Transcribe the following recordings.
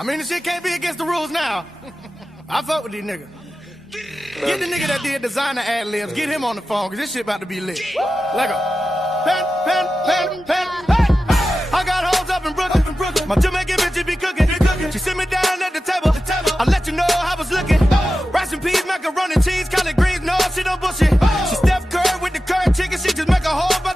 I mean, the shit can't be against the rules now. I fuck with these niggas. Get the nigga that did Desiigner ad libs, get him on the phone, cause this shit about to be lit. Let go. Pen, pen, pen, pen. I got hoes up in Brooklyn. Brooklyn. My Jamaican bitch be cooking. She sit me down at the table. I let you know I was looking. Rice and peas, macaroni cheese, collard greens, no, she don't bullshit. She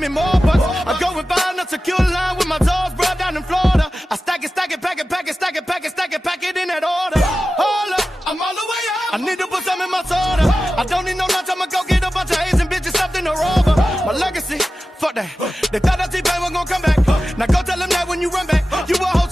give me more bucks. I go and find a secure line with my toes, bro, down in Florida. I stack it, stack it, pack it, pack it, stack it, pack it, stack it, pack it in that order. Hold up, I'm all the way up. I need to put some in my soda. I don't need no lunch, I'ma go get a bunch of Asian bitches stuffed in a rover. My legacy, fuck that. They thought that T-Pain was gonna come back. Now go tell them that when you run back. You a hoe,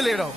I mean, really though.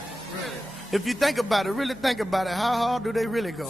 If you think about it, really think about it, how hard do they really go?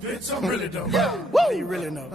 Bitch, I'm really dope. Yeah. Woo! You really know.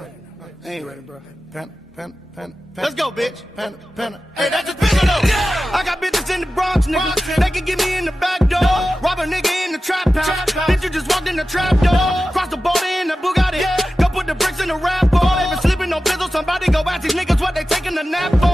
Ain't ready, bro. Pen, pen, pen, pen. Let's go, bitch. Pen, pen. Hey, that's a pistol though. I got bitches in the Bronx, nigga. They can get me in the back door. Rob a nigga in the trap house. Bitch, you just walked in the trap door. Cross the border in the Bugatti. Go put the bricks in the rap boy. They been sleeping on pizzle. Somebody go ask these niggas what they taking a nap for.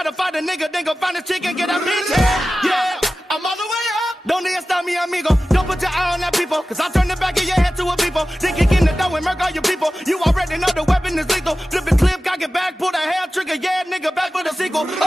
That'll fight a nigga, then go find his chick and get a bitch head. Yeah, I'm all the way up. Don't need to stop me, amigo. Don't put your eye on that people. Cause I turn the back of your head to a people. Then kick in the door and murk all your people. You already know the weapon is lethal. Flip clip, cock it back, pull the hair trigger. Yeah, nigga, back for the sequel. Uh,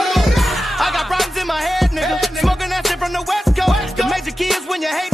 I got problems in my head, nigga. Smoking that shit from the West Coast. The major key is when you're hating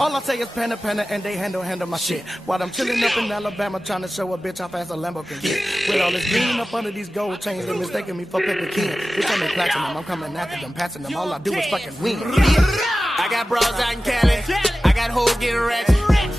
All I say is penna penna and they handle handle my shit. While I'm chilling up in Alabama trying to show a bitch how fast a Lambo can get. With all this green up under these gold chains, they mistaking me for Pepper King. Bitch, I'm platinum, I'm coming after them, passing them. All I do is fucking win. I got bras out in Cali. I got hoes getting ratchet.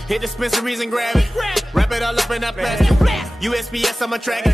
Hit dispensaries and grab it. Wrap it all up in that plastic. USPS, I'm a tracker.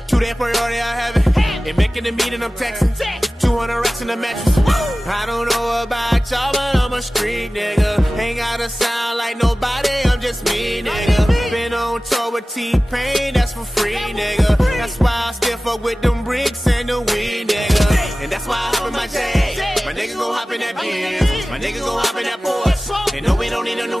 Two day priority, I have it. And making the meeting, I'm texting. 200 racks in the mattress. I don't know about y'all, but I'm a street nigga. Ain't gotta sound like nobody, I'm just me, nigga. Been on tour with T-Pain, that's for free, nigga. That's why I still fuck with them bricks and the weed, nigga. And that's why I hop in my J. My niggas gon' hop in that Benz. My nigga gon' hop in that Porsche. And no, we don't need no new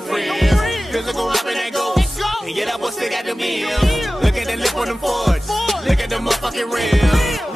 friends. Cause I gon' hop in that Ghost. And yeah, that boy still got the meal. Look at the lip on them Fords. Look at the motherfucking rim.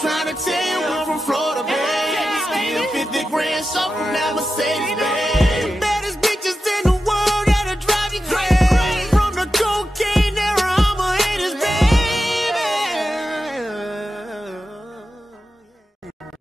And I keep trying to tell you I'm from Florida, babe. Still 50 grand, so from that Mercedes, babe. Baddest bitches in the world that'll drive you crazy. From the cocaine era, I'm a haters,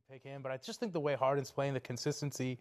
pick him, but I just think the way Harden's playing, the consistency,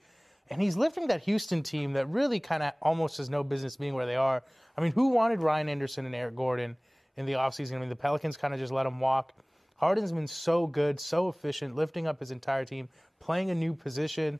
and he's lifting that Houston team that really kind of almost has no business being where they are. I mean, who wanted Ryan Anderson and Eric Gordon in the offseason? I mean, the Pelicans kind of just let him walk. Harden's been so good, so efficient, lifting up his entire team, playing a new position.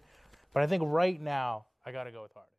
But I think right now, I got to go with Harden.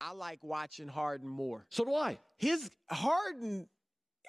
I like watching Harden more. So do I. His Harden,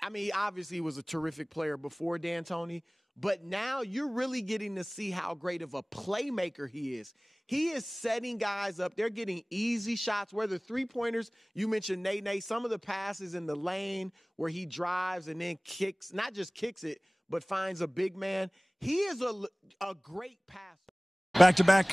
I mean, obviously he was a terrific player before D'Antoni, but now you're really getting to see how great of a playmaker he is. He is setting guys up. They're getting easy shots, whether three pointers. You mentioned Nene. Some of the passes in the lane where he drives and then kicks, not just kicks it, but finds a big man. He is a, a great passer. Back to back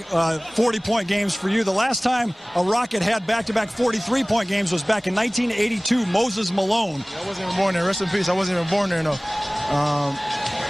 40 point games for you. The last time a Rocket had back to back 43 point games was back in 1982. Moses Malone. I wasn't even born there. Rest in peace. I wasn't even born there, no. Um,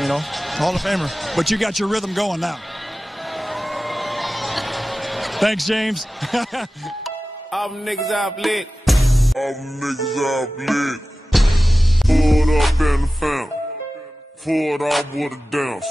you know, Hall of Famer. But you got your rhythm going now. Thanks, James. All them niggas out lit. All them niggas out lit. Pulled up in the fountain. Pulled off with a dance.